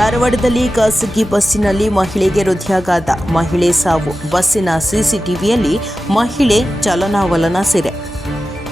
ಧಾರವಾಡದಲ್ಲಿ ಖಾಸಗಿ ಬಸ್ಸಿನಲ್ಲಿ ಮಹಿಳೆಗೆ ಹೃದಯಾಘಾತ. ಮಹಿಳೆ ಸಾವು. ಬಸ್ಸಿನ ಸಿಸಿಟಿವಿಯಲ್ಲಿ ಮಹಿಳೆ ಚಲನಾವಲನ ಸೆರೆ.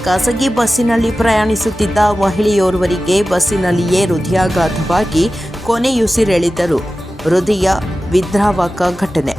ಖಾಸಗಿ ಬಸ್ಸಿನಲ್ಲಿ ಪ್ರಯಾಣಿಸುತ್ತಿದ್ದ ಮಹಿಳೆಯೋರ್ವರಿಗೆ ಬಸ್ಸಿನಲ್ಲಿಯೇ ಹೃದಯಾಘಾತವಾಗಿ ಕೊನೆಯುಸಿರೆಳೆದರು. ಹೃದಯ ವಿದ್ರಾವಕ ಘಟನೆ.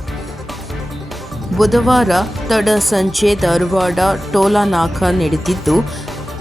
ಬುಧವಾರ ತಡ ಸಂಜೆ ಧಾರವಾಡ ಟೋಲಾನಾಕ ನಡೆದಿದ್ದು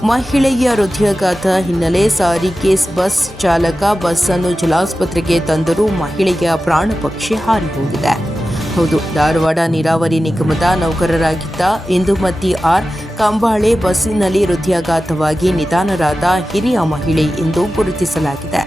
ಮಹಿಳೆಯ ಹೃದಯಾಘಾತ ಹಿನ್ನೆಲೆ ಸಾರಿಗೆ ಬಸ್ ಚಾಲಕ ಬಸ್ಸನ್ನು ಜಲಾಸ್ಪತ್ರೆಗೆ ತಂದರೂ ಮಹಿಳೆಯ ಪ್ರಾಣ ಪಕ್ಷಿ ಹಾರಿ ಹೌದು, ಧಾರವಾಡ ನೀರಾವರಿ ನಿಗಮದ ನೌಕರರಾಗಿದ್ದ ಇಂದುಮತಿ ಆರ್ ಕಂಬಾಳೆ ಬಸ್ಸಿನಲ್ಲಿ ಹೃದಯಾಘಾತವಾಗಿ ನಿಧನರಾದ ಹಿರಿಯ ಮಹಿಳೆ ಎಂದು ಗುರುತಿಸಲಾಗಿದೆ.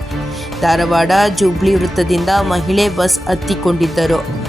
ಧಾರವಾಡ ಜುಬ್ಲಿ ವೃತ್ತದಿಂದ ಮಹಿಳೆ ಬಸ್ ಹತ್ತಿಕೊಂಡಿದ್ದರು.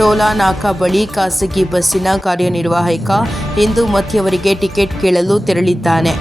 ಟೋಲಾ ನಾಕಾ ಬಳಿ ಖಾಸಗಿ ಬಸ್ಸಿನ ಕಾರ್ಯನಿರ್ವಾಹಕ ಇಂದು ಮಧ್ಯವರಿಗೆ ಟಿಕೆಟ್ ಕೇಳಲು ತೆರಳಿದ್ದಾನೆ.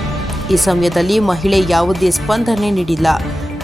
ಈ ಸಮಯದಲ್ಲಿ ಮಹಿಳೆ ಯಾವುದೇ ಸ್ಪಂದನೆ ನೀಡಿಲ್ಲ.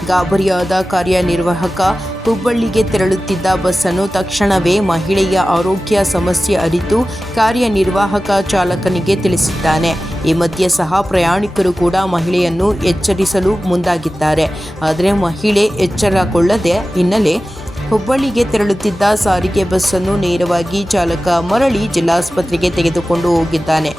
ಗಾಬರಿಯಾದ ಕಾರ್ಯನಿರ್ವಾಹಕ ಹುಬ್ಬಳ್ಳಿಗೆ ತೆರಳುತ್ತಿದ್ದ ಬಸ್ಸನ್ನು ತಕ್ಷಣವೇ ಮಹಿಳೆಯ ಆರೋಗ್ಯ ಸಮಸ್ಯೆ ಅರಿತು ಕಾರ್ಯನಿರ್ವಾಹಕ ಚಾಲಕನಿಗೆ ತಿಳಿಸಿದ್ದಾನೆ. ಈ ಮಧ್ಯೆ ಸಹ ಪ್ರಯಾಣಿಕರು ಕೂಡ ಮಹಿಳೆಯನ್ನು ಎಚ್ಚರಿಸಲು ಮುಂದಾಗಿದ್ದಾರೆ. ಆದರೆ ಮಹಿಳೆ ಎಚ್ಚರಗೊಳ್ಳದೆ ಹಿನ್ನೆಲೆ ಹುಬ್ಬಳ್ಳಿಗೆ ತೆರಳುತ್ತಿದ್ದ ಸಾರಿಗೆ ಬಸ್ಸನ್ನು ನೇರವಾಗಿ ಚಾಲಕ ಮರಳಿ ಜಿಲ್ಲಾಸ್ಪತ್ರೆಗೆ ತೆಗೆದುಕೊಂಡು ಹೋಗಿದ್ದಾನೆ.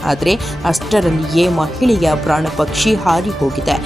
ಆದರೆ ಅಷ್ಟರಲ್ಲಿಯೇ ಮಹಿಳೆಯ ಪ್ರಾಣ ಪಕ್ಷಿ ಹಾರಿ ಹೋಗಿದೆ.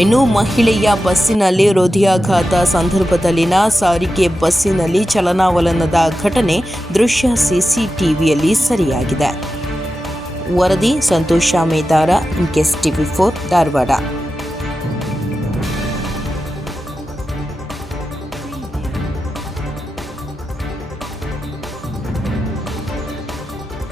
ಇನ್ನು ಮಹಿಳೆಯ ಬಸ್ಸಿನಲ್ಲಿ ಹೃದಯಾಘಾತ ಸಂದರ್ಭದಲ್ಲಿನ ಸಾರಿಗೆ ಬಸ್ಸಿನಲ್ಲಿ ಚಲನಾವಲನದ ಘಟನೆ ದೃಶ್ಯ ಸಿಸಿಟಿವಿಯಲ್ಲಿ ಸರಿಯಾಗಿದೆ. ವರದಿ, ಸಂತೋಷ ಮೇದಾರ ಕೆಸ್ ಟಿವಿ ಫೋರ್, ಧಾರವಾಡ.